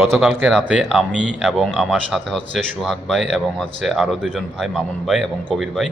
গতকালকে রাতে আমি এবং আমার সাথে হচ্ছে সুহাগ ভাই এবং হচ্ছে আরও দুজন ভাই, মামুন ভাই এবং কবির ভাই,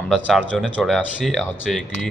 আমরা চারজনে চলে আসি হচ্ছে একটি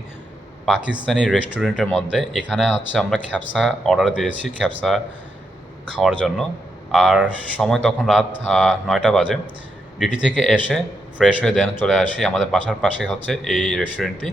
পাকিস্তানি রেস্টুরেন্টের মধ্যে। এখানে হচ্ছে আমরা খ্যাপসা অর্ডার দিয়েছি, খ্যাপসা খাওয়ার জন্য। আর সময় তখন রাত নয়টা বাজে। ডিউটি থেকে এসে ফ্রেশ হয়ে দেন চলে আসি। আমাদের বাসার পাশে হচ্ছে এই রেস্টুরেন্টটি।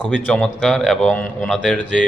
খুবই চমৎকার এবং ওনাদের যে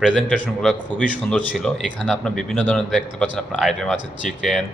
প্রেজেন্টেশনগুলো খুবই সুন্দর ছিল। এখানে আপনার বিভিন্ন ধরনের দেখতে পাচ্ছেন, আপনার আইটেম আছে চিকেন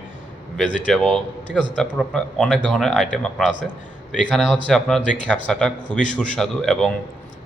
ভেজিটেবল ঠিক আছে? তারপর আপনার অনেক ধরনের আইটেম আপনার আছে। তো এখানে হচ্ছে আপনার যে খ্যাপসাটা খুবই সুস্বাদু এবং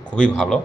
খুবই ভালো।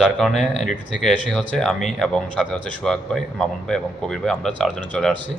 যার কারণে ডিউটি থেকে এসে হচ্ছে আমি এবং সাথে হচ্ছে সুহাগ ভাই, মামুন ভাই এবং কবির ভাই আমরা চারজনে চলে আসছি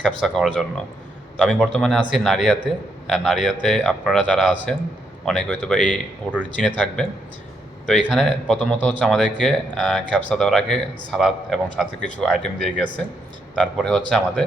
খ্যাপসা খাওয়ার জন্য। তো আমি বর্তমানে আছি নারিয়াতে। নারিয়াতে আপনারা যারা আছেন, অনেক হয়তো বা এই হোটেলটি চিনে থাকবেন। তো এখানে প্রথমত হচ্ছে আমাদেরকে খ্যাপসা দেওয়ার আগে সালাদ এবং সাথে কিছু আইটেম দিয়ে গেছে। তারপরে হচ্ছে আমাদের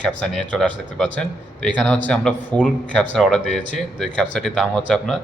খ্যাপসা নিয়ে চলে আসতে দেখতে পাচ্ছেন। তো এখানে হচ্ছে আমরা ফুল খ্যাপসার অর্ডার দিয়েছি। তো এই খ্যাপসাটির দাম হচ্ছে আপনার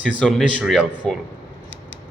ছিচল্লিশ রিয়াল ফুল